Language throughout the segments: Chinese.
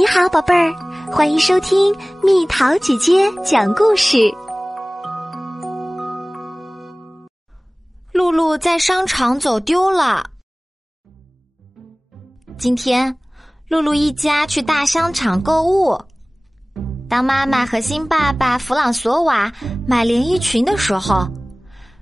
你好，宝贝儿，欢迎收听蜜桃姐姐讲故事。露露在商场走丢了。今天，露露一家去大商场购物。当妈妈和新爸爸弗朗索瓦买连衣裙的时候，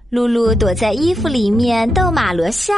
露露躲在衣服里面逗马罗笑。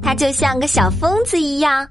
她就像个小疯子一样。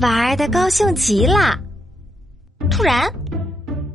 玩的高兴极了。突然，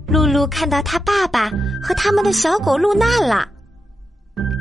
露露看到他爸爸和他们的小狗露娜了，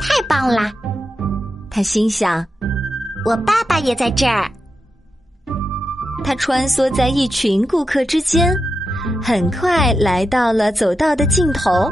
太棒了！他心想：“我爸爸也在这儿。”他穿梭在一群顾客之间，很快来到了走道的尽头。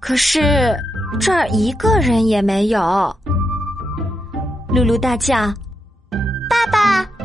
可是这儿一个人也没有。露露大叫。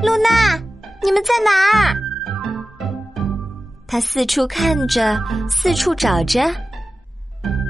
露娜，你们在哪儿？他四处看着，四处找着。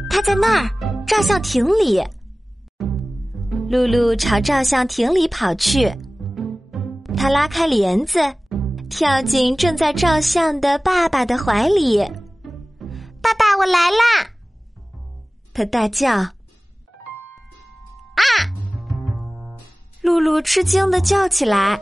他在那儿，照相亭里。露露朝照相亭里跑去。他拉开帘子，跳进正在照相的爸爸的怀里。爸爸，我来啦！他大叫。啊！露露吃惊的叫起来。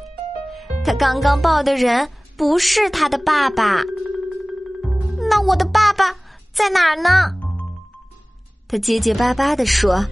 他刚刚抱的人不是他的爸爸，那我的爸爸在哪儿呢？他结结巴巴的说。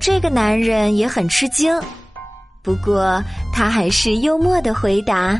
这个男人也很吃惊，不过他还是幽默的回答：“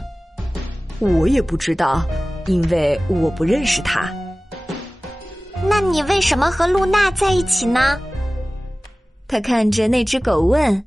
我也不知道，因为我不认识他。”那你为什么和露娜在一起呢？他看着那只狗问。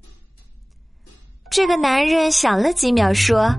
这个男人想了几秒，说：“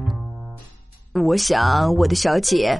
我想，我的小姐，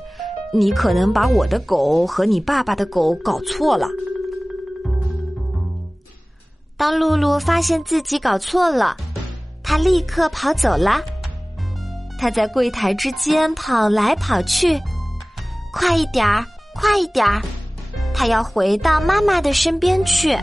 你可能把我的狗和你爸爸的狗搞错了。”当露露发现自己搞错了，她立刻跑走了。她在柜台之间跑来跑去，快一点儿，快一点儿！她要回到妈妈的身边去。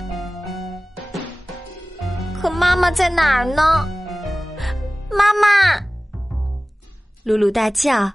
可妈妈在哪儿呢？妈妈，露露大叫，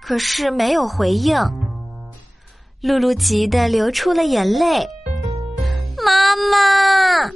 可是没有回应。露露急得流出了眼泪。妈妈，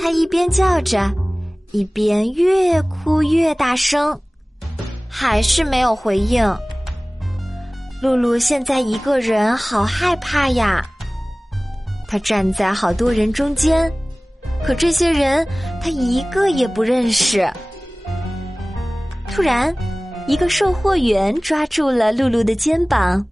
她一边叫着，一边越哭越大声，还是没有回应。露露现在一个人，好害怕呀。她站在好多人中间。可这些人，他一个也不认识。突然，一个售货员抓住了露露的肩膀。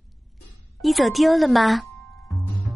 “你走丢了吗？”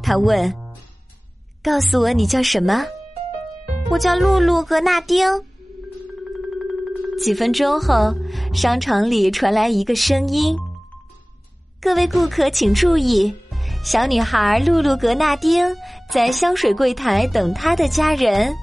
他问。“告诉我你叫什么？”“我叫露露和纳丁。”几分钟后，商场里传来一个声音：“各位顾客，请注意。”小女孩露露格纳丁在香水柜台等她的家人。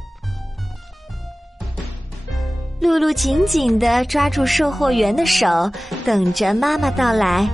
露露紧紧的抓住售货员的手，等着妈妈到来。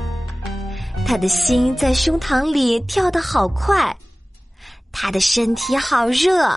她的心在胸膛里跳得好快，她的身体好热，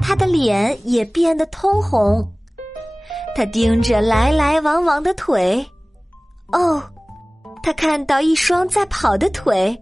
她的脸也变得通红。她盯着来来往往的腿，哦，她看到一双在跑的腿。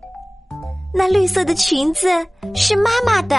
那绿色的裙子是妈妈的，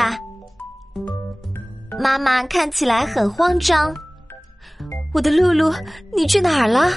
妈妈看起来很慌张。我的露露，你去哪儿了？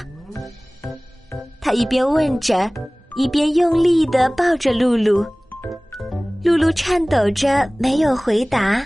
她一边问着，一边用力的抱着露露。露露颤抖着没有回答。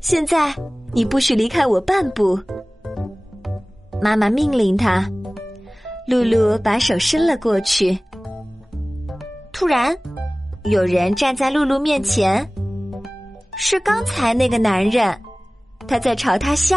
现在你不许离开我半步，妈妈命令她。露露把手伸了过去。突然，有人站在露露面前，是刚才那个男人，他在朝他笑。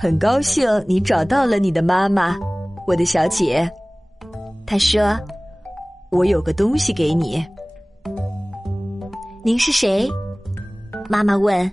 很高兴你找到了你的妈妈，我的小姐。他说：“我有个东西给你。”您是谁？妈妈问。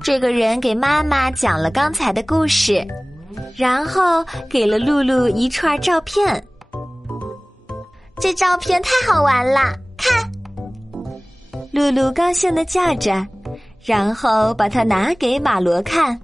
这个人给妈妈讲了刚才的故事，然后给了露露一串照片。这照片太好玩了，看！露露高兴的叫着，然后把它拿给马罗看。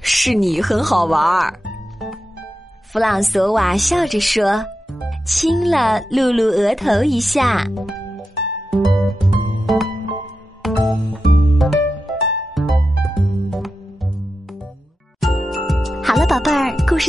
是你很好玩儿。弗朗索瓦笑着说，亲了露露额头一下。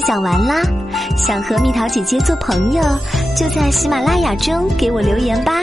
讲完啦。想和蜜桃姐姐做朋友，就在喜马拉雅中给我留言吧。